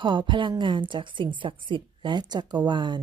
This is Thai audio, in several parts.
ขอพลังงานจากสิ่งศักดิ์สิทธิ์และจักรวาล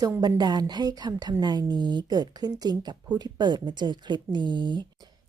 จงบันดาลให้คำทำนายนี้เกิดขึ้นจริงกับผู้ที่เปิดมาเจอคลิปนี้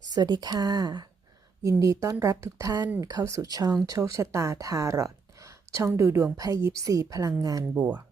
สวัสดีค่ะ ยินดีต้อนรับทุกท่านเข้าสู่ช่องโชคชะตาทารอตช่องดูดวงไพ่ยิปซีพลังงานบวก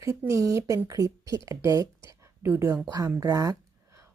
คลิปนี้เป็นคลิป Pick a Deck ดูดวงความรัก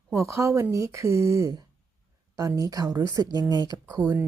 หัวข้อวันนี้คือ ตอนนี้เขารู้สึกยังไงกับคุณ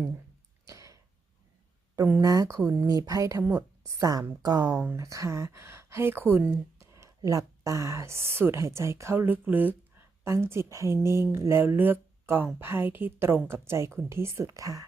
ตรงหน้าคุณมีไพ่ทั้งหมด 3 กองนะคะ ให้คุณหลับตาสูดหายใจเข้าลึกๆ ตั้งจิตให้นิ่งแล้วเลือกกองไพ่ที่ตรงกับใจคุณที่สุดค่ะ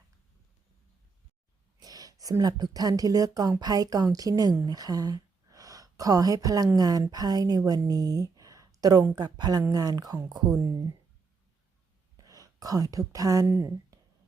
สำหรับทุกท่านที่เลือกกองไพ่กองที่หนึ่งนะคะ ขอให้พลังงานไพ่ในวันนี้ ตรงกับพลังงานของคุณ ขอทุกท่าน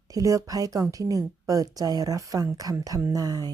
ที่เลือกไพ่กองที่หนึ่งเปิดใจรับฟังคำทำนาย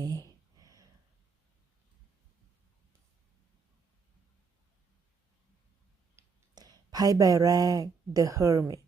ไพ่ใบแรก The Hermit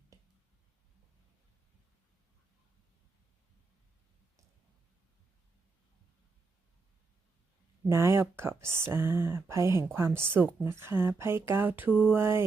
นาย of Cups อ่าไพ่แห่งความสุขนะคะ ไพ่เก้าถ้วย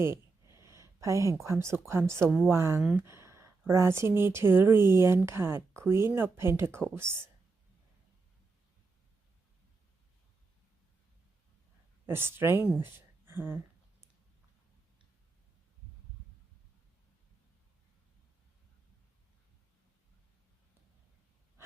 ไพ่แห่งความสุขความสมหวัง ราชินีถือเหรียญค่ะ Queen of Pentacles The Strength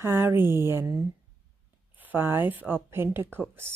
ห้าเหรียญ Five of Pentacles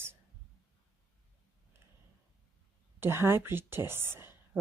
The High Priestess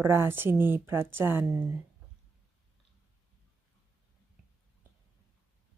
ราชินีพระจันทร์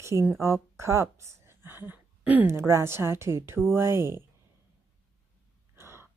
King of Cups ราชาถือถ้วย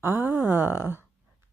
อ่า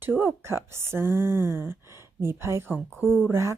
Two of Cups อ่ามีไพ่ของคู่รัก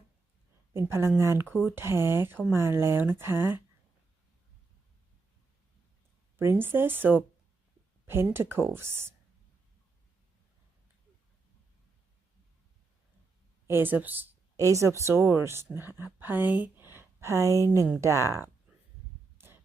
เป็นพลังงานคู่แท้เข้ามาแล้วนะคะ Princess of Pentacles Ace of Ace of Swords นะคะไพ่ไพ่หนึ่งดาบ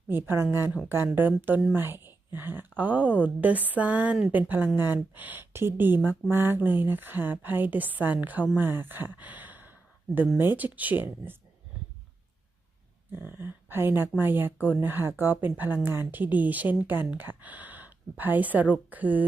มีพลังงานของการเริ่มต้นใหม่นะคะโอ้ The Sun เป็นพลังงานที่ดีมาก ๆ เลยนะคะ ไพ่ The Sun เข้ามาค่ะ The Magician ไพ่นักมายากลนะคะ ก็เป็นพลังงานที่ดีเช่นกันค่ะ ไพ่สรุปคือ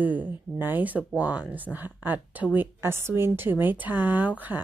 Knight of Wands นะคะอัศวิอัศวินถือไม้เท้าค่ะ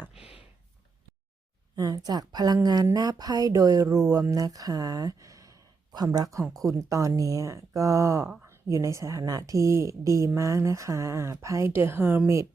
จากพลังงานหน้าไพ่โดยรวมนะคะ ความรักของคุณตอนนี้ก็อยู่ในสถานะที่ดีมากนะคะไพ่ The Hermit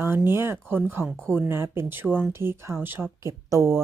ตอนนี้คนของคุณนะ เป็นช่วงที่เขาชอบเก็บตัว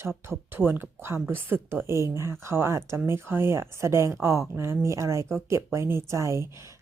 ชอบทบทวนกับความรู้สึกตัวเองนะคะเขาอาจจะไม่ค่อยแสดงออกนะ มีอะไรก็เก็บไว้ในใจ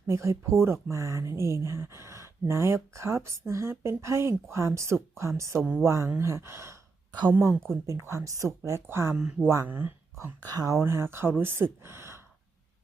ไม่ค่อยพูดออกมานั่นเองนะคะ Nine of Cups นะคะเป็นไพ่แห่งความสุขความสมหวังค่ะเขามองคุณเป็นความสุขและความหวังของเขานะคะเขารู้สึก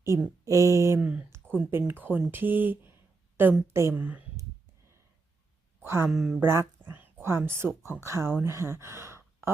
อิ่มเอม คุณเป็นคนที่เติมเต็ม ความรักความสุขของเขานะคะ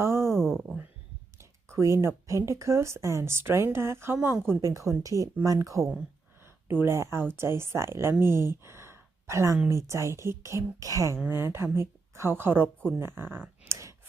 oh Queen of Pentacles and Strength นะเขามองคุณเป็นคนที่มั่นคง ดูแลเอาใจใส่และมีพลังในใจที่เข้มแข็งนะทำให้เขาเคารพคุณนะ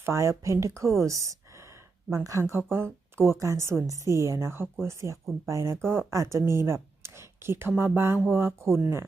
Five of Pentacles บางครั้งเขาก็กลัวการสูญเสียนะเขากลัวเสียคุณไปนะก็อาจจะมีแบบคิดเข้ามาบ้างเพราะว่าคุณอะ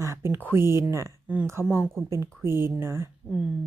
อ่าเป็นควีนอะ อืมเขามองคุณเป็นควีนนะ อืม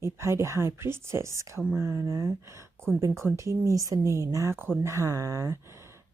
มีไพ่ The High Priestess เข้ามานะ คุณเป็นคนที่มีเสน่ห์น่าค้นหา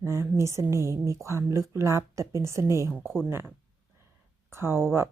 นะมีเสน่ห์มีความลึกลับ แต่เป็นเสน่ห์ของคุณอะเขาแบบ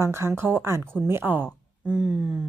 บางครั้งเขาอ่านคุณไม่ออก อืม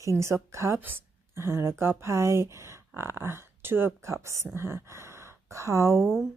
Kings of Cups นะแล้วก็ไพ่ Two of Cups นะคะเขา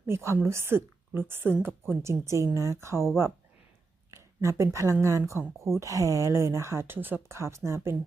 มีความรู้สึกลึกซึ้งกับคุณจริง ๆ นะ เขาแบบ นะเป็นพลังงานของคู่แท้เลยนะคะ Two of Cups นะเป็น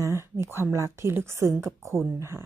นะมีความรักที่ลึกซึ้งกับคุณค่ะ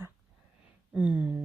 อืม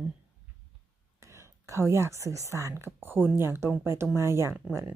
เขาอยากสื่อสารกับคุณอย่างตรงไปตรงมาอย่างเหมือน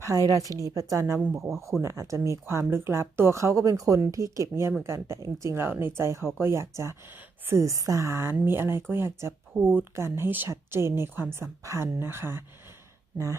ไพ่ราชินีพระจันทร์นะบุมบอกว่าคุณอาจจะมีความลึกลับ ตัวเขาก็เป็นคนที่เก็บเงียบเหมือนกันแต่จริงๆแล้วในใจเขาก็อยากจะสื่อสารมีอะไรก็อยากจะพูดกันให้ชัดเจนในความสัมพันธ์นะคะ นะ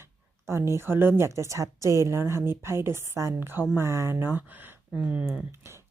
ตอนนี้เขาเริ่มอยากจะชัดเจนแล้วนะคะ มีไพ่เดอะซันเข้ามาเนาะอืม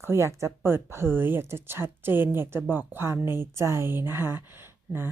เขาอยากจะเปิดเผย อยากจะชัดเจน อยากจะบอกความในใจนะคะนะ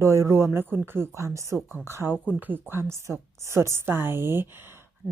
โดยรวมแล้วคุณคือความสุขของเขาคุณคือความสดสดใส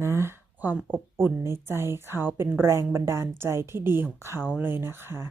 นะความอบอุ่นในใจเขาเป็นแรงบันดาลใจที่ดีของเขาเลยนะคะ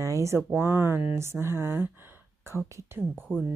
Nice of Wands นะคะเขาคิดถึงคุณ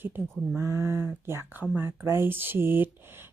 คิดถึงคุณมาก อยากเข้ามาใกล้ชิด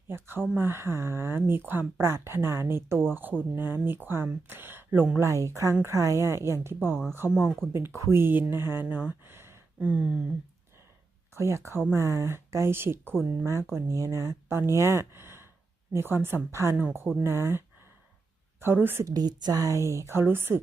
อยากเข้ามาหา มีความปรารถนาในตัวคุณนะ มีความหลงไหลคลั่งไคล้อะอย่างที่บอกเขามองคุณเป็นควีนนะคะเนาะ อืมเขาอยากเข้ามาใกล้ชิดคุณมากกว่านี้นะ ตอนเนี้ในความสัมพันธ์ของคุณนะ เขารู้สึกดีใจ เขารู้สึก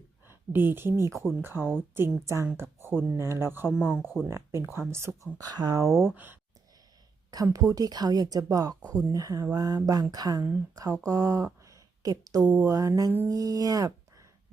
ดีที่มีคุณเขาจริงจังกับคุณนะ แล้วเขามองคุณอะเป็นความสุขของเขาคำพูดที่เขาอยากจะบอกคุณนะคะว่าบางครั้งเขาก็เก็บตัวนั่งเงียบ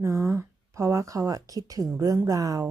เนาะเพราะว่าเขาอะคิดถึงเรื่องราว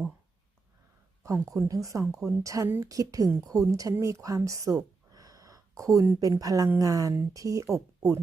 ของคุณทั้งสองคน ฉันคิดถึงคุณ ฉันมีความสุข คุณเป็นพลังงานที่อบอุ่น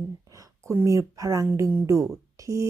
คุณมีพลังดึงดูดที่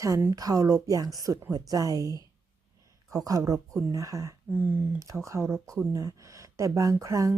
ฉันเคารพอย่างสุดหัวใจ เขาเคารพคุณนะคะ อืม เขาเคารพคุณนะ แต่บางครั้ง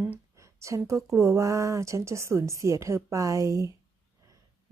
ฉันก็กลัวว่าฉันจะสูญเสียเธอไป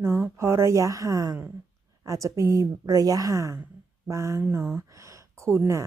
เนาะ เพราะระยะห่าง อาจจะมีระยะห่างบ้างเนาะ คุณอะ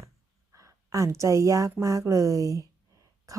อ่านใจยากมากเลยเ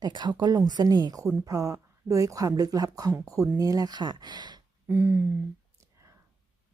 แต่เขาก็หลงเสน่ห์คุณเพราะด้วยความลึกลับของคุณนี่แหละค่ะ อืม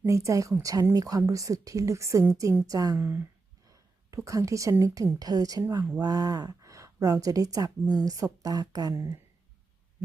ในใจของฉันมีความรู้สึกที่ลึกซึ้งจริงจัง ทุกครั้งที่ฉันนึกถึงเธอ ฉันหวังว่า เราจะได้จับมือสบตากัน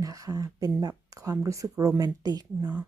นะคะ เป็นแบบความรู้สึกโรแมนติกเนาะ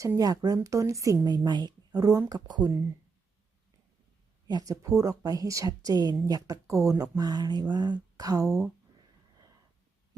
ฉันอยากเริ่มต้นสิ่งใหม่ ๆ ร่วมกับคุณ อยากจะพูดออกไปให้ชัดเจน อยากตะโกนออกมาเลยว่าเขา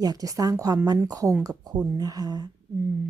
อยากจะสร้างความมั่นคงกับคุณนะคะ อืม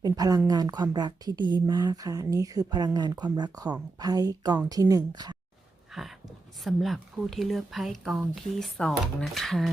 เป็นพลังงานความรักที่ดีมากค่ะ นี่คือพลังงานความรักของไพ่กองที่หนึ่งค่ะค่ะสำหรับผู้ที่เลือกไพ่กองที่สองนะคะ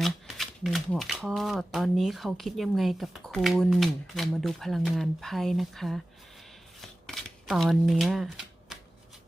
ในหัวข้อตอนนี้เขาคิดยังไงกับคุณ เรามาดูพลังงานไพ่นะคะ ตอนนี้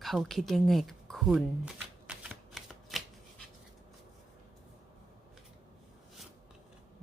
เขาคิดยังไงกับคุณ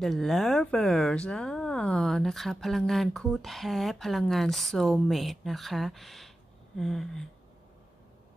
The Lovers นะคะ พลังงานคู่แท้ พลังงาน Soulmate นะคะ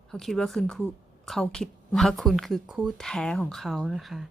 เขาคิดว่าคุณคู่เขาคิดว่าคุณคือคู่แท้ของเขานะคะ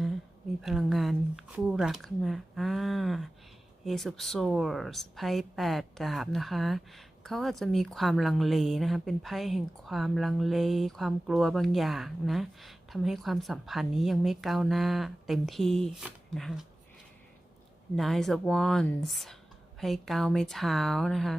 นะ มีพลังงานคู่รักขึ้นมา อ่า Ace of Swords ไพ่แปดดาบนะคะ เขาอาจจะมีความลังเลนะคะ เป็นไพ่แห่งความลังเล ความกลัวบางอย่างนะทำให้ความสัมพันธ์นี้ยังไม่ก้าวหน้าเต็มที่นะคะ Nine of Wands ไพ่ก้าวไม่เท้านะคะ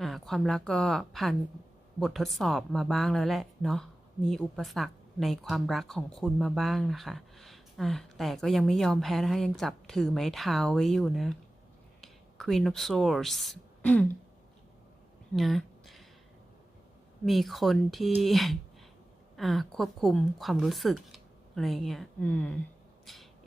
อ่าความรักก็ผ่านบททดสอบมาบ้างแล้วแหละเนาะ มีอุปสรรคในความรักของคุณมาบ้างนะคะะแต่ก็ยังไม่ยอมแพ้นะคะ ยังจับถือไม้เท้าไว้อยู่นะ Queen of Swords นะมีคนที่ควบคุมความรู้สึก อะไรเงี้ย อืม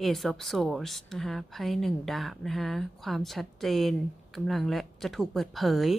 Ace of Swords นะคะไพ่หนึ่งดาบนะคะ ความชัดเจนกำลังและจะถูกเปิดเผย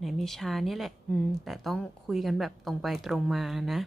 ในมิชานี่แหละ อืม แต่ต้องคุยกันแบบตรงไปตรงมานะ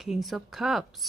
Kings of Cups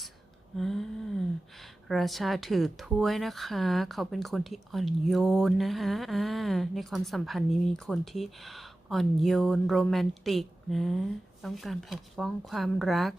ราชาถือถ้วยนะคะ เขาเป็นคนที่อ่อนโยนนะคะอ่าในความสัมพันธ์นี้มีคนที่อ่อนโยนโรแมนติกนะ ต้องการปกป้องความรัก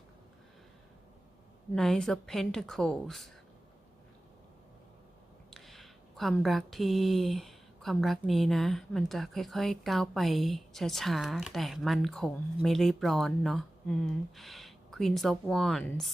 Knight of Pentacles ความรักที่ความรักนี้นะ มันจะค่อยๆก้าวไปช้าๆ แต่มั่นคงไม่รีบร้อนเนาะ Queen of Wands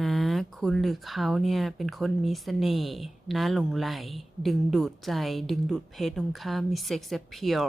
นะ คุณหรือเขาเนี่ยเป็นคนมีเสน่ห์น่าหลงไหล ดึงดูดใจ ดึงดูดเพศตรงข้ามมี sex appeal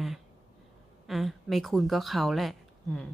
นะอะไม่คุณก็เขาแหละ อืม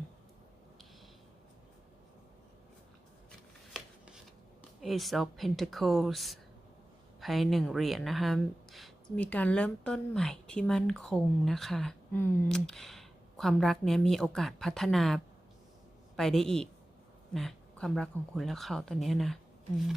Ace of Pentacles ไพ่หนึ่งเหรียญนะคะจะมีการเริ่มต้นใหม่ที่มั่นคงนะคะ อืม ความรักเนี้ยมีโอกาสพัฒนาไปได้อีกนะ ความรักของคุณและเขาตอนเนี้ยนะอืม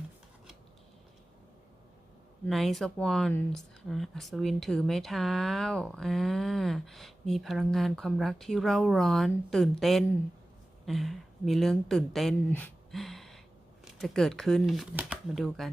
Knight of Wands อะอัศวินถือไม้เท้า อ่า มีพลังงานความรักที่เร่าร้อนตื่นเต้นอ่ามีเรื่องตื่นเต้น จะเกิดขึ้นนะมาดูกัน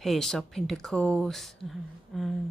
Page of Pentacles นะคะอ่า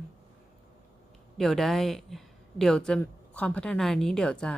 เดี๋ยวได้ เดี๋ยวจะความพัฒนานี้เดี๋ยวจะ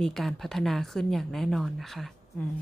มีการพัฒนาขึ้นอย่างแน่นอนนะคะอืม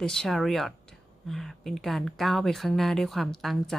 The Chariot อ่าเป็นการก้าวไปข้างหน้าด้วยความตั้งใจ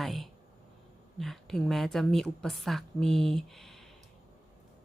นะถึงแม้จะมีอุปสรรค มี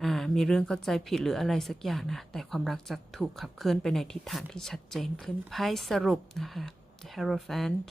อ่า มีเรื่องเข้าใจผิดหรืออะไรสักอย่างนะ แต่ความรักจะถูกขับเคลื่อนไปในทิศทางที่ชัดเจนขึ้น ไพ่สรุปนะคะ The Hierophant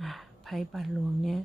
อ่าไพ่บานหลวงเนี่ย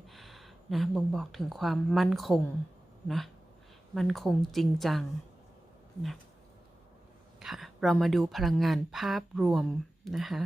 นะ บ่งบอกถึงความมั่นคงนะ มั่นคงจริงจัง นะค่ะเรามาดูพลังงานภาพรวมนะคะ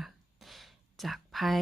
จากไพ่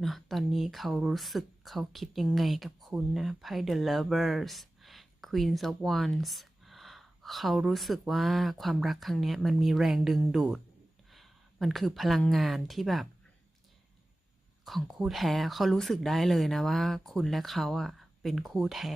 เนาะตอนนี้เขารู้สึกเขาคิดยังไงกับคุณนะไพ่ The Lovers Queen of Wands เขารู้สึกว่าความรักครั้งนี้มันมีแรงดึงดูด มันคือพลังงานที่แบบ ของคู่แท้เขารู้สึกได้เลยนะว่า คุณและเขาอะเป็นคู่แท้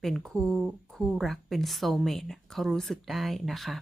เป็นคู่คู่รักเป็นโซเมตเขารู้สึกได้นะคะ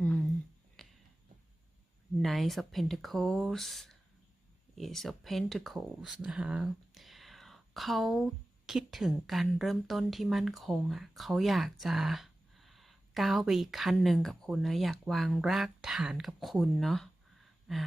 อืม Knight of Pentacles Ace of Pentacles นะคะ เขาคิดถึงการเริ่มต้นที่มั่นคงอะ เขาอยากจะก้าวไปอีกขั้นหนึ่งกับคุณนะอยากวางรากฐานกับคุณเนาะอ่า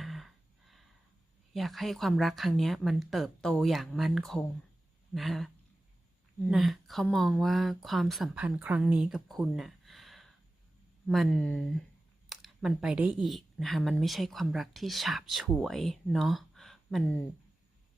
อยากให้ความรักครั้งนี้มันเติบโตอย่างมั่นคงนะคะ นะเขามองว่าความสัมพันธ์ครั้งนี้กับคุณน่ะมันมันไปได้อีกนะคะมันไม่ใช่ความรักที่ฉาบฉวยเนาะมัน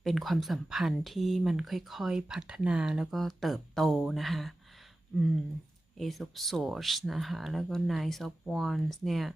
เป็นความสัมพันธ์ที่มันค่อยๆพัฒนาแล้วก็เติบโตนะคะอืม Ace of Swords นะคะ แล้วก็ Knight of Wands เนี่ย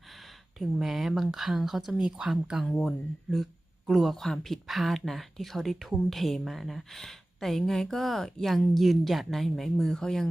ถึงแม้บางครั้งเขาจะมีความกังวล หรือกลัวความผิดพลาดนะ ที่เขาได้ทุ่มเทมานะ แต่ยังไงก็ยังยืนหยัดนะเห็นไหมมือเขายัง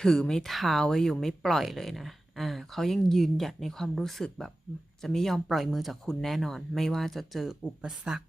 ถือไม่เท้าไว้อยู่ไม่ปล่อยเลยนะ อ่าเขายังยืนหยัดในความรู้สึกแบบ จะไม่ยอมปล่อยมือจากคุณแน่นอน ไม่ว่าจะเจออุปสรรค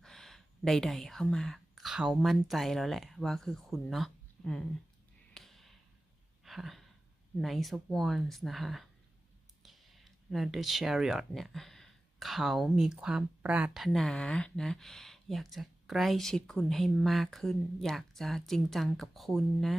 ใด ๆ เข้ามา เขามั่นใจแล้วแหละ ว่าคือคุณเนาะ อืม ค่ะ Knight of Wands นะคะ แล้ว The Chariot เนี่ย เขามีความปรารถนานะ อยากจะ ใกล้ชิดคุณให้มากขึ้น อยากจะจริงจังกับคุณนะ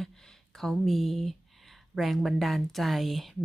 เขามีแรงบันดาลใจ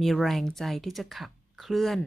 มีแรงใจที่จะขับเคลื่อน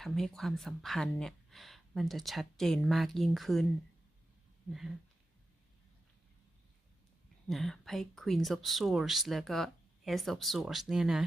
ทำให้ความสัมพันธ์เนี่ย มันจะชัดเจนมากยิ่งขึ้นนะนะไพ่ Queen of Swords แล้วก็ Ace of Swords เนี่ยนะ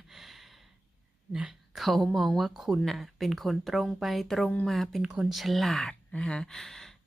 นะเขามองว่าคุณน่ะ เป็นคนตรงไปตรงมาเป็นคนฉลาดนะคะ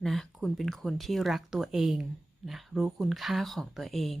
นะคุณเป็นคนที่รักตัวเองนะรู้คุณค่าของตัวเอง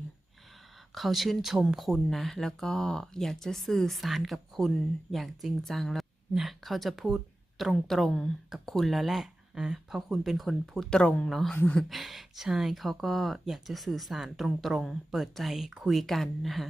เขาชื่นชมคุณนะ แล้วก็อยากจะสื่อสารกับคุณอย่างจริงจังแล้วนะเขาจะพูดตรงๆกับคุณแล้วแหละอะเพราะคุณเป็นคนพูดตรงเนาะใช่เขาก็อยากจะสื่อสารตรงๆ เปิดใจคุยกันนะคะ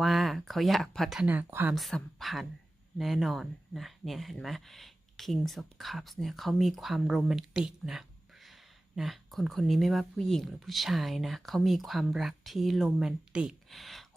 ว่าเขาอยากพัฒนาความสัมพันธ์แน่นอนนะเนี่ยเห็นไหม Kings of Cups เนี่ยเขามีความโรแมนติกนะ นะคนคนนี้ไม่ว่าผู้หญิงหรือผู้ชายนะเขามีความรักที่โรแมนติก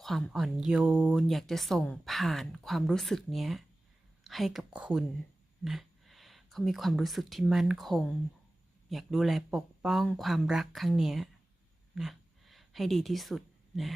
ความอ่อนโยน อยากจะส่งผ่านความรู้สึกเนี้ยให้กับคุณนะเขามีความรู้สึกที่มั่นคง อยากดูแลปกป้องความรักครั้งเนี้ยนะให้ดีที่สุดนะ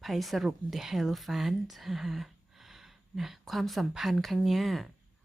ไพ่สรุป The Hierophant นะคะนะความสัมพันธ์ครั้งเนี้ย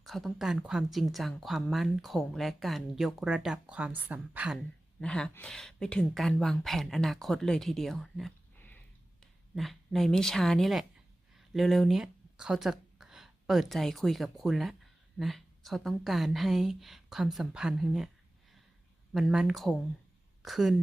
เขาต้องการความจริงจัง ความมั่นคง และการยกระดับความสัมพันธ์นะคะไปถึงการวางแผนอนาคตเลยทีเดียวนะนะในไม่ช้านี่แหละ เร็วๆนี้เขาจะเปิดใจคุยกับคุณแล้วนะเขาต้องการให้ความสัมพันธ์ครั้งเนี้ยมันมั่นคงขึ้น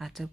อาจจะ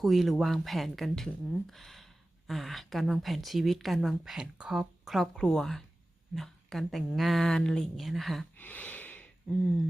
คุยหรือวางแผนกันถึงการวางแผนชีวิต การวางแผนครอบครอบครัว การแต่งงานอะไรอย่างเงี้ยนะคะ อืม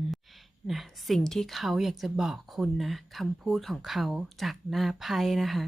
นะสิ่งที่เขาอยากจะบอกคุณนะคำพูดของเขาจากหน้าไพ่นะคะ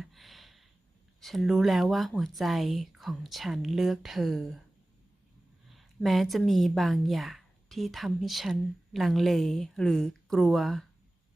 ฉันรู้แล้วว่าหัวใจของฉันเลือกเธอ แม้จะมีบางอย่างที่ทำให้ฉันลังเลหรือกลัว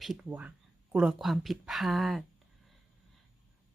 ผิดหวัง กลัวความผิดพลาด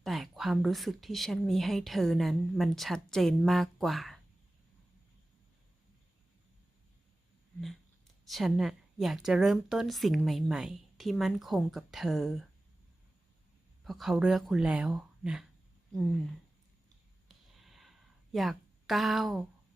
แต่ความรู้สึกที่ฉันมีให้เธอนั้นมันชัดเจนมากกว่านะ ฉันน่ะอยากจะเริ่มต้นสิ่งใหม่ ๆ ที่มั่นคงกับเธอ เพราะเขาเลือกคุณแล้วนะ อืม อยากก้าว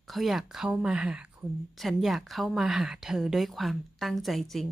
เขาอยากเข้ามาหาคุณ ฉันอยากเข้ามาหาเธอด้วยความตั้งใจจริง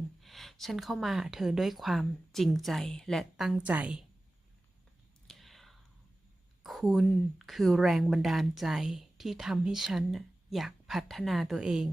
ฉันเข้ามาหาเธอด้วยความจริงใจและตั้งใจ คุณคือแรงบันดาลใจที่ทำให้ฉันอยากพัฒนาตัวเอง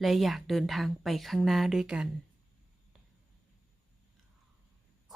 และอยากเดินทางไปข้างหน้าด้วยกัน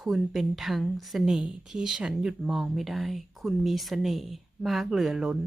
คุณเป็นทั้งเสน่ห์ที่ฉันหยุดมองไม่ได้ คุณมีเสน่ห์มากเหลือล้น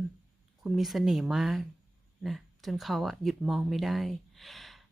คุณมีเสน่ห์มากนะจนเขาอะหยุดมองไม่ได้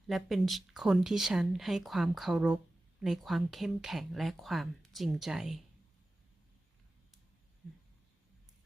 และเป็นคนที่ฉันให้ความเคารพในความเข้มแข็งและความจริงใจ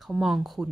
เขามองคุณ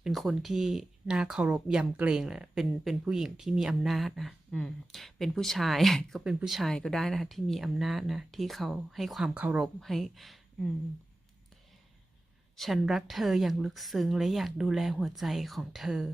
เป็นคนที่ น่าเคารพยำเกรงเลย เป็น เป็นผู้หญิงที่มีอำนาจนะ อืม เป็นผู้ชายก็เป็นผู้ชายก็ได้นะคะที่มีอำนาจนะ ที่เขาให้ความเคารพให้ อืม ฉันรักเธออย่างลึกซึ้งและอยากดูแลหัวใจของเธอ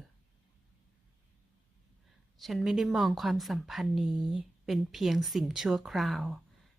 ฉันไม่ได้มองความสัมพันธ์นี้เป็นเพียงสิ่งชั่วคราว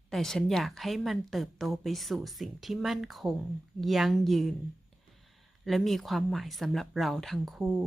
แต่ฉันอยากให้มันเติบโตไปสู่สิ่งที่มั่นคง ยั่งยืน และมีความหมายสำหรับเราทั้งคู่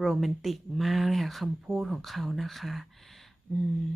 โรแมนติกมากเลยค่ะคำพูดของเขานะคะ อืม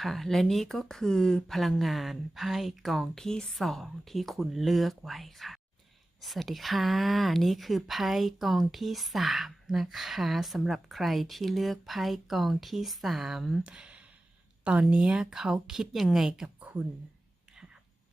ค่ะ และนี่ก็คือพลังงานไพ่กองที่สองที่คุณเลือกไว้ค่ะ สวัสดีค่ะ นี่คือไพ่กองที่สามนะคะสำหรับใครที่เลือกไพ่กองที่สามตอนนี้เขาคิดยังไงกับคุณ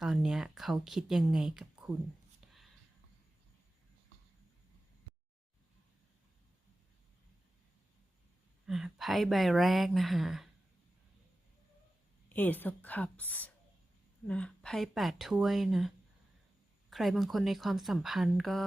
ตอนนี้เขาคิดยังไงกับคุณ อะ ไพ่ใบแรกนะคะ Ace of Cups นะไพ่แปดถ้วยนะ ใครบางคนในความสัมพันธ์ก็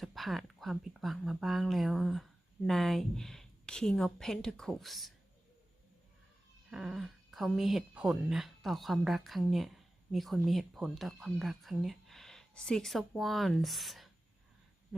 จะผ่านความผิดหวังมาบ้างแล้วนาย King of Pentacles อ่าเขามีเหตุผลนะ ต่อความรักครั้งเนี้ย มีคนมีเหตุผลต่อความรักครั้งเนี้ย Six of Wands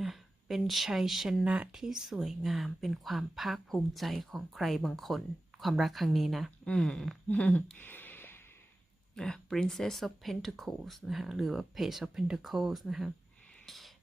นะ เป็นชัยชนะที่สวยงามเป็นความภาคภูมิใจของใครบางคน ความรักครั้งนี้นะ อืมนะ Princess of Pentacles นะคะหรือว่า Page of Pentacles นะคะ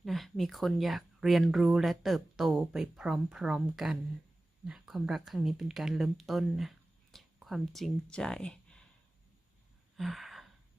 นะมีคนอยากเรียนรู้และเติบโตไปพร้อมๆกันนะความรักครั้งนี้เป็นการเริ่มต้นนะความจริงใจอ่า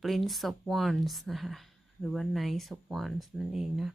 Prince of Wands นะคะหรือว่า Knight of Wands นั่นเองนะ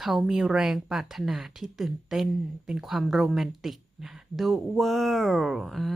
เขามีแรงปรารถนาที่ตื่นเต้นเป็นความโรแมนติกนะ The World อ่า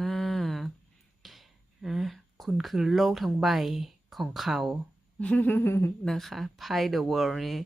คุณคือโลกทั้งใบของเขานะคะไพ่ The World นี้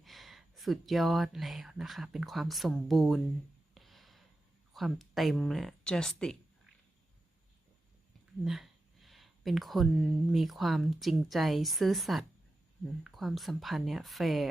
สุดยอดแล้วนะคะ เป็นความสมบูรณ์ ความเต็มเนี่ย justice นะเป็นคนมีความจริงใจซื่อสัตย์ความสัมพันธ์เนี่ย fair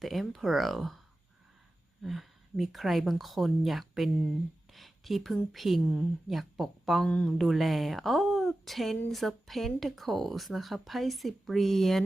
The Emperor มีใครบางคนอยากเป็นที่พึ่งพิง อยากปกป้องดูแล โอ้ Ten of Pentacles นะคะไพ่สิบเหรียญ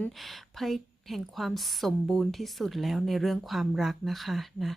ไพ่แห่งความสมบูรณ์ที่สุดแล้วในเรื่องความรักนะคะนะ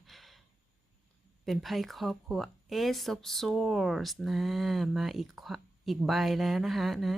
เป็นไพ่ครอบครัว Ace of Swords นะมาอีกอีกใบแล้วนะคะนะ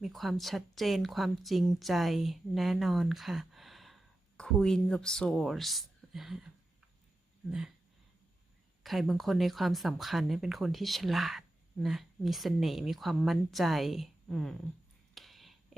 มีความชัดเจนความจริงใจแน่นอนค่ะ Queen of Swords นะใครบางคนในความสำคัญเนี่ยเป็นคนที่ฉลาดนะ มีเสน่ห์มีความมั่นใจอืม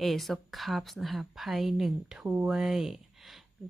Ace of Cups นะคะไพ่หนึ่งถ้วย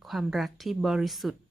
ความรักที่บริสุทธิ์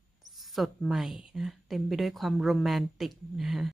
สดใหม่นะเต็มไปด้วยความโรแมนติกนะฮะ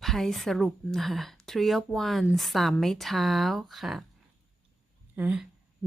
ไพ่สรุปนะคะ Three of Wands สามไม้เท้าค่ะนะ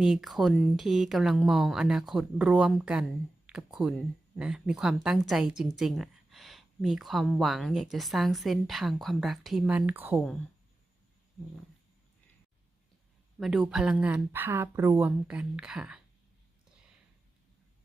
มีคนที่กำลังมองอนาคตร่วมกันกับคุณนะมีความตั้งใจจริงๆแหละมีความหวังอยากจะสร้างเส้นทางความรักที่มั่นคง มาดูพลังงานภาพรวมกันค่ะ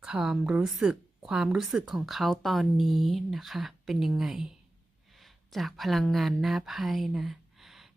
ความรู้สึกความรู้สึกของเขาตอนนี้นะคะ เป็นยังไง จากพลังงานหน้าไพ่นะ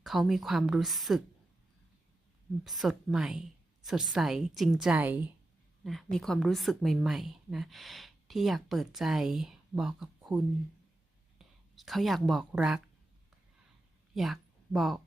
เขามีความรู้สึกสดใหม่ สดใสจริงใจนะมีความรู้สึกใหม่ๆนะที่อยากเปิดใจบอกกับคุณ เขาอยากบอกรัก อยากบอก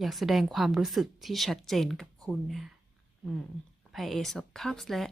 อยากแสดงความรู้สึกที่ชัดเจนกับคุณนะไพ่ Ace of Cups และ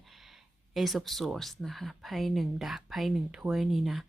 Ace of Swords นะคะไพ่หนึ่งดาบไพ่หนึ่งถ้วยนี้นะ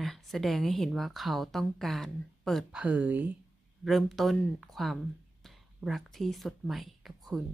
นะแสดงให้เห็นว่าเขาต้องการเปิดเผย เริ่มต้นความรักที่สดใหม่กับคุณ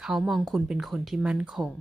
เขามองคุณเป็นคนที่มั่นคง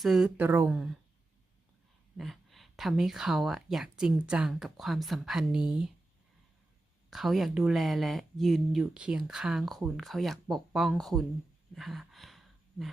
ซื่อตรงนะทำให้เขาอะอยากจริงจังกับความสัมพันธ์นี้ เขาอยากดูแลและยืนอยู่เคียงข้างคุณ เขาอยากปกป้องคุณนะคะนะ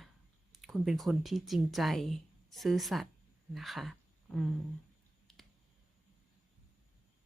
คุณเป็นคนที่จริงใจซื่อสัตย์นะคะอืม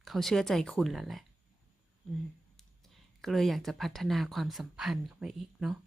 เขาเชื่อใจคุณแล้วแหละ อืม ก็เลยอยากจะพัฒนาความสัมพันธ์เข้าไปอีกเนาะ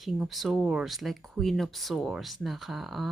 King of Swords และ Queen of Swords นะคะอ๋อ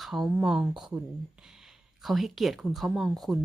เขามองคุณ เขาให้เกียรติคุณเขามองคุณ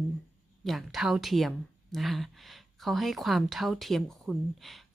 อย่างเท่าเทียมนะคะเขาให้ความเท่าเทียมคุณ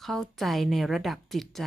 เข้าใจในระดับจิตใจ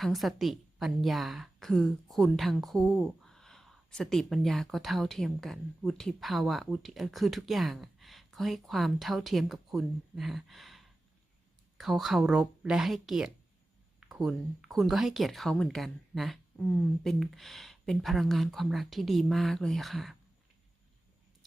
ทั้งสติปัญญา คือคุณทั้งคู่ สติปัญญาก็เท่าเทียมกัน วุฒิภาวะวุฒิคือทุกอย่าง เขาให้ความเท่าเทียมกับคุณนะคะ เขาเคารพและให้เกียรติคุณ คุณก็ให้เกียรติเขาเหมือนกันนะ อืม เป็น เป็นพลังงานความรักที่ดีมากเลยค่ะ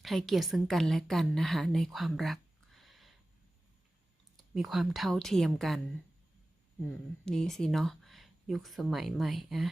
ให้เกียรติซึ่งกันและกันนะคะในความรัก มีความเท่าเทียมกัน อืม นี่สิเนาะ ยุคสมัยใหม่อะ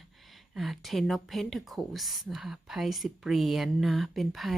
อ่า Ten of Pentacles นะคะ ไพ่สิบเหรียญนนะ เป็นไพ่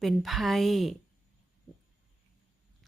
เป็นไพ่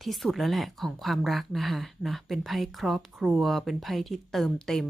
ที่สุดแล้วแหละของความรักนะคะนะเป็นไพ่ครอบครัว เป็นไพ่ที่เติมเต็ม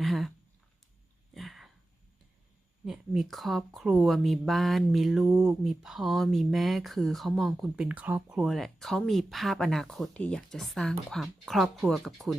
นะคะเนี่ยมีครอบครัวมีบ้าน มีลูก มีพ่อมีแม่คือเขามองคุณเป็นครอบครัวแหละเขามีภาพอนาคตที่อยากจะสร้างความครอบครัวกับคุณ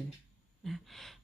นะ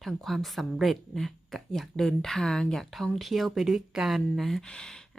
ทางความสำเร็จนะอยากเดินทาง อยากท่องเที่ยวไปด้วยกันนะ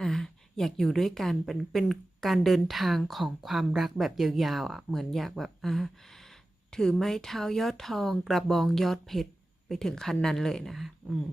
อ่า อยากอยู่ด้วยกันเป็นเป็นการเดินทางของความรักแบบยาวๆอะเหมือนอยากแบบอ่าถือไม้เท้ายอดทองกระบองยอดเพชรไปถึงขั้นนั้นเลยนะอืม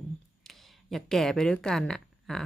อยากแก่ไปด้วยกันอะอ่า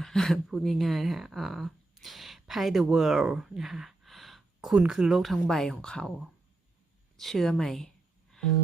พูดง่ายๆนะคะอ่าไพ่ the world นะคะคุณคือโลกทั้งใบของเขา เชื่อไหม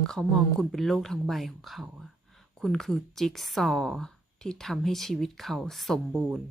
เขามองคุณเป็นโลกทั้งใบของเขา คุณคือจิ๊กซอที่ทำให้ชีวิตเขาสมบูรณ์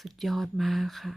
สุดยอดมากค่ะ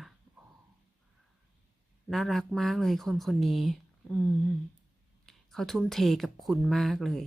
น่ารักมากเลยคนคนนี้ อืมเขาทุ่มเทกับคุณมากเลย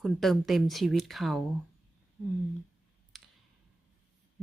คุณเติมเต็มชีวิตเขา อืม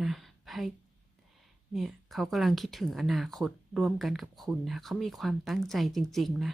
นะไพ่เนี่ยเขากำลังคิดถึงอนาคตร่วมกันกับคุณนะเขามีความตั้งใจจริง ๆ นะ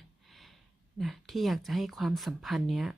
นะที่อยากจะให้ความสัมพันธ์เนี้ย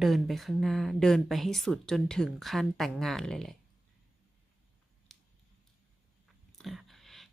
เดินไปข้างหน้า เดินไปให้สุดจนถึงขั้นแต่งงานเลยแหละ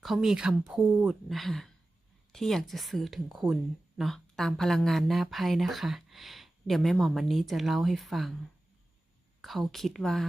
เขามีคำพูดนะคะที่อยากจะสื่อถึงคุณเนาะตามพลังงานหน้าไพ่นะคะ เดี๋ยวแม่หมอมันนี้จะเล่าให้ฟัง เขาคิดว่า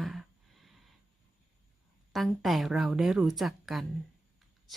ตั้งแต่เราได้รู้จักกัน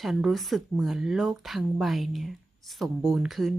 ฉันรู้สึกเหมือนโลกทั้งใบเนี่ย สมบูรณ์ขึ้น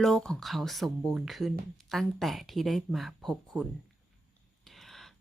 โลกของเขาสมบูรณ์ขึ้น ตั้งแต่ที่ได้มาพบคุณ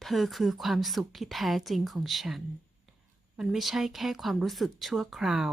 เธอคือความสุขที่แท้จริงของฉัน มันไม่ใช่แค่ความรู้สึกชั่วคราว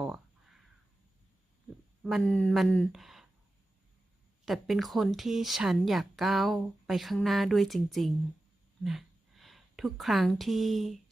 มันมัน แต่เป็นคนที่ฉันอยากก้าวไปข้างหน้าด้วยจริง ๆ นะทุกครั้งที่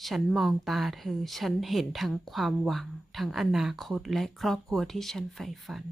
ฉันมองตาเธอ ฉันเห็นทั้งความหวัง ทั้งอนาคตและครอบครัวที่ฉันใฝ่ฝัน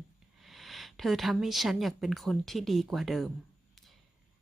เธอทำให้ฉันอยากเป็นคนที่ดีกว่าเดิม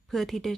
เพื่อที่ได้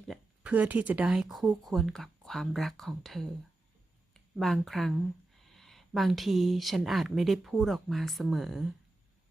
เพื่อที่จะได้คู่ควรกับความรักของเธอ บางครั้ง บางทีฉันอาจไม่ได้พูดออกมาเสมอ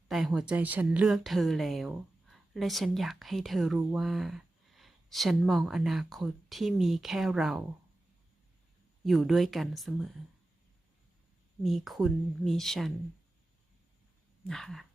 แต่หัวใจฉันเลือกเธอแล้ว และฉันอยากให้เธอรู้ว่า ฉันมองอนาคตที่มีแค่เรา อยู่ด้วยกันเสมอ มีคุณมีฉันนะคะ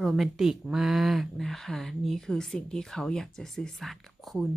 โรแมนติกมากนะคะ นี่คือสิ่งที่เขาอยากจะสื่อสารกับคุณ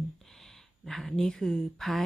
นะคะนี่คือไพ่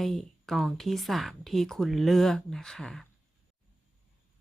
กองที่สามที่คุณเลือกนะคะ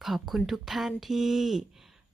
ขอบคุณทุกท่านที่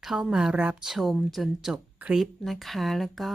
เข้ามารับชมจนจบคลิปนะคะ แล้วก็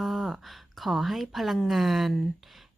ขอให้พลังงาน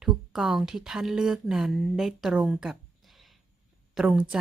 ทุกกองที่ท่านเลือกนั้นได้ตรงกับ ตรงใจ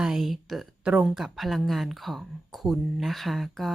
ตรงกับพลังงานของคุณนะคะ ก็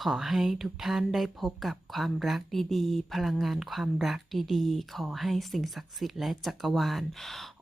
ขอให้ทุกท่านได้พบกับความรักดีๆ พลังงานความรักดีๆ ขอให้สิ่งศักดิ์สิทธิ์และจักรวาล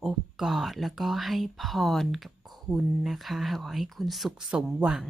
อบกอดแล้วก็ให้พรกับคุณนะคะ ขอให้คุณสุขสมหวัง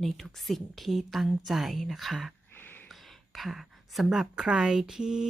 ในทุกสิ่งที่ตั้งใจนะคะค่ะสำหรับใครที่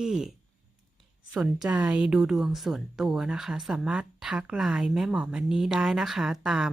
สนใจดูดวงส่วนตัวนะคะ สามารถทักไลน์แม่หมอมันนี่ได้นะคะ ตาม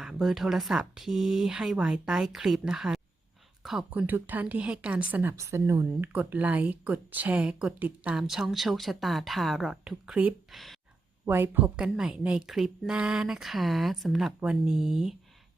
าเบอร์โทรศัพท์ที่ให้ไว้ใต้คลิปนะคะ ขอบคุณทุกท่านที่ให้การสนับสนุน กดไลค์ กดแชร์ กดติดตามช่องโชคชะตาทารอดทุกคลิป ไว้พบกันใหม่ในคลิปหน้านะคะสำหรับวันนี้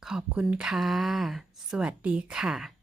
ขอบคุณค่ะ สวัสดีค่ะ